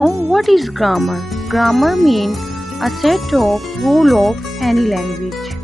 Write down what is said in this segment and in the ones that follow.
Oh, what is grammar? Grammar means a set of rule of any language.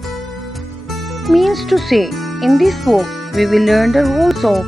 Means to say, in this book, we will learn the rules of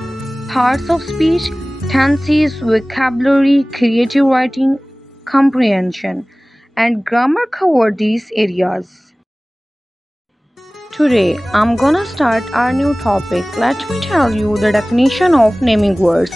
parts of speech, tenses, vocabulary, creative writing, comprehension, and grammar cover these areas. Today, I'm gonna start our new topic. Let me tell you the definition of naming words.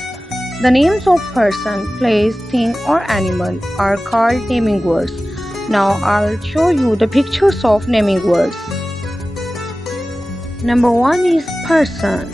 The names of person, place, thing, or animal are called naming words. Now I'll show you the pictures of naming words. Number one is person.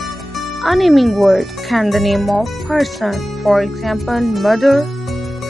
A naming word can the name of person, for example, mother,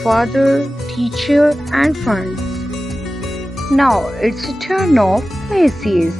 father, teacher, and friends. Now it's turn of places.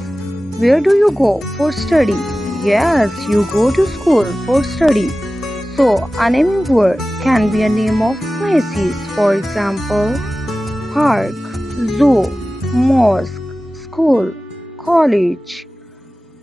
Where do you go for study? Yes, you go to school for study. So, a naming word can be a name of places, for example, park, zoo, mosque, school, college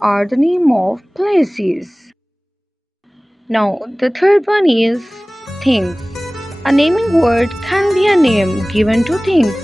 are the name of places. Now, the third one is things. A naming word can be a name given to things.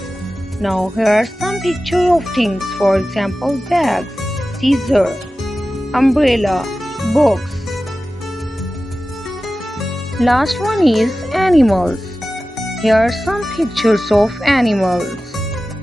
Now, here are some pictures of things, for example, bags, scissor, umbrella, books, Last one is animals. Here are some pictures of animals.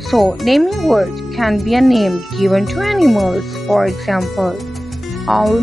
So, naming words can be a name given to animals. For example, owl,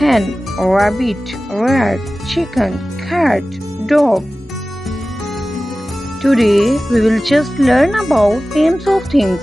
hen, rabbit, rat, chicken, cat, dog. Today, we will just learn about names of things.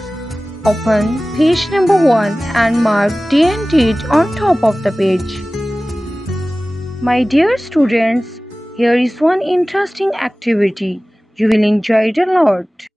Open page number 1 and mark day and date on top of the page. My dear students, here is one interesting activity. You will enjoy it a lot.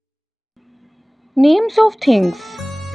Names of things.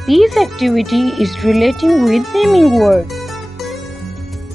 This activity is relating with naming words.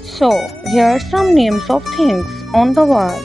So, here are some names of things on the wall.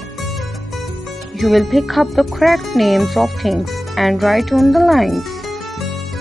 You will pick up the correct names of things and write on the lines.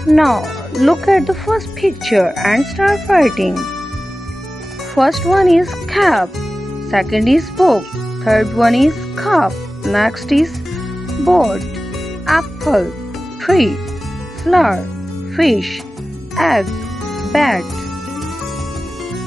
Now, look at the first picture and start writing. First one is cap, second is book, Third one is cup. Next is board, apple, tree, flower, fish, egg, bat.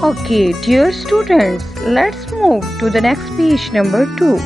Okay, dear students, let's move to the next page number 2.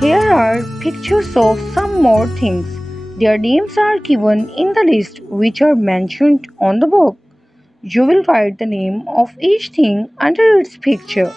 Here are pictures of some more things. Their names are given in the list which are mentioned on the book. You will write the name of each thing under its picture.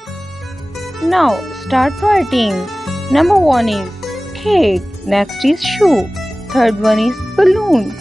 Now start writing. Number one is cake. Next is shoe. Third one is balloon.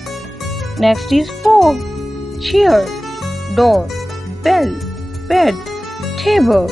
Next is fog. Chair. Door. Bell. Bed. Table.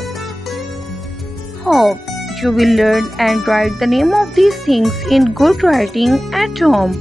Hope you will learn and write the name of these things in good writing at home.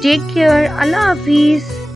Take care. Allah Hafiz.